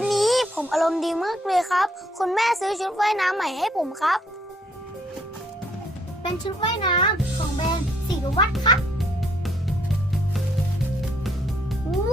วันนี้ผมอารมณ์ดีมากเลยครับ คุณแม่ซื้อชุดว่ายน้ำใหม่ให้ผมครับ เป็นชุดว่ายน้ำของแบรนด์สิรวัตรครับวู้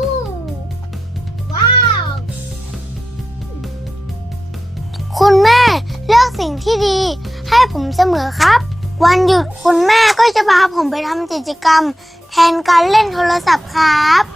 ว้าว คุณแม่เลือกสิ่งที่ดีให้ผมเสมอครับ วันหยุดคุณแม่ก็จะพาผมไปทำกิจกรรม แทนการเล่นโทรศัพท์ครับ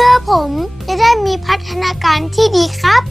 พื่อผมจะได้มีพัฒนาการที่ดีครับ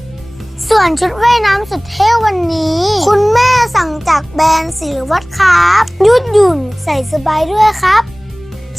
ส่วนชุดว่ายน้ำสุดเท่วันนี้ คุณแม่สั่งจากแบรนด์ศิลวัตรครับ ยืดหยุ่นใส่สบายด้วยครับ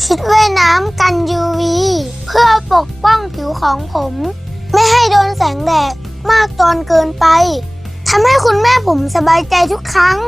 ชุดว่ายน้ำกัน UV เพื่อปกป้องผิวของผม ไม่ให้โดนแสงแดดมากจนเกินไปทำให้คุณแม่ผมสบายใจทุกครั้ง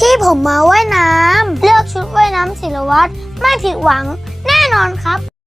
ที่ผมมาว่ายน้ำเลือกชุดว่ายน้ำศิลวัตรไม่ผิดหวังแน่นอนครับ